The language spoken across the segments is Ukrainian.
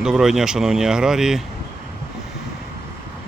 Доброго дня, шановні аграрії.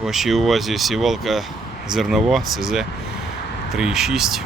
Вашій увазі сівалка зернова СЗ 3,6,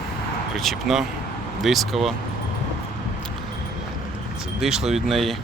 причіпна, дискова. Це дишло від неї.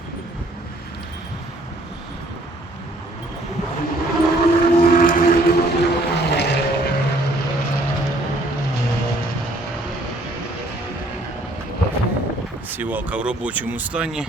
Сівалка в робочому стані.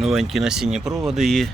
Новенькі насінні проводи є.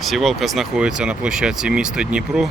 Сівалка знаходиться на площадці міста Дніпро.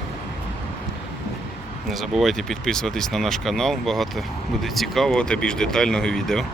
Не забувайте підписуватись на наш канал, багато буде цікавого та більш детального відео.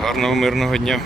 Гарного мирного дня!